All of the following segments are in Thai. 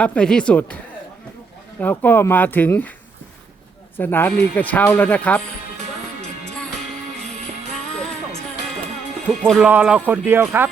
ครับในที่สุด เราก็มาถึงสถานีกระเช้าแล้วนะครับ ทุกคนรอเราคนเดียวครับ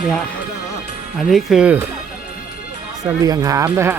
เนี่ยอันนี้คือเสลียงหามนะฮะ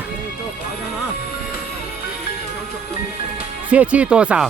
เสียชี่ตัวสาว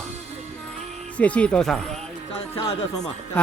เสียชี่ตัวสาว 下下来再说嘛，啊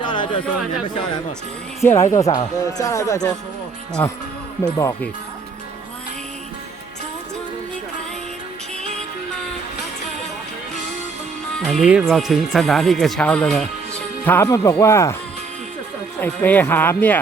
下来再说，你们下来嘛， เสียหลายตัวสาว 呃，下来再说。 อ้าวไม่บอกอีก อันนี้เราถึงสถานีกระเช้าแล้วนะ ถามมันบอกว่า ไอ้เปรหามเนี่ย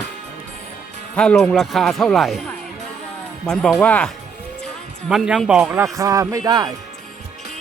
ถ้าลงราคาเท่าไหร่ มันบอกว่ามันยังบอกราคาไม่ได้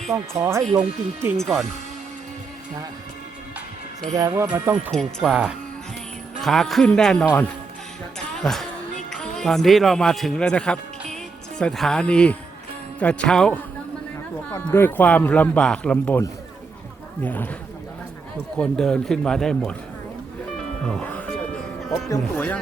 ต้องขอให้ลงจริง ๆ ก่อน นะแสดงว่ามันต้องถูกกว่าขาขึ้นแน่นอน ตอนนี้เรามาถึงแล้วนะครับ สถานีกระเช้าด้วยความลำบากลำบนเนี่ยทุกคนเดินขึ้นมาได้หมดโอ้เตรียมตัวยัง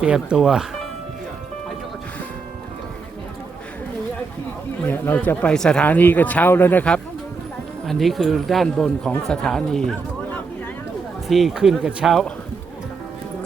เตรียมตัวเนี่ยเราจะไปสถานีกระเช้าแล้วนะครับ อันนี้คือด้านบนของสถานีที่ขึ้นกระเช้า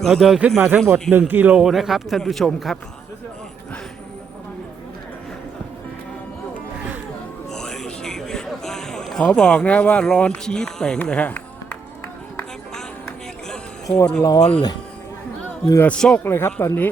เราเดินขึ้นมาทั้งหมด 1 กิโลนะครับ ท่านผู้ชมครับ ขอบอกนะว่าร้อนชี้เป่งเลยฮะโคตรร้อนเลย เหงื่อซกเลยครับตอนนี้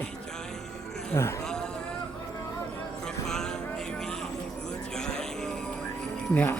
เนี่ย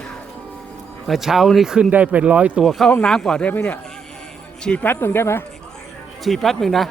แต่เช้านี้ขึ้นได้เป็นร้อยตัวเข้าห้องน้ำก่อนได้ไหมเนี่ยฉี่แป๊บหนึ่งได้ไหมฉี่แป๊บหนึ่งนะ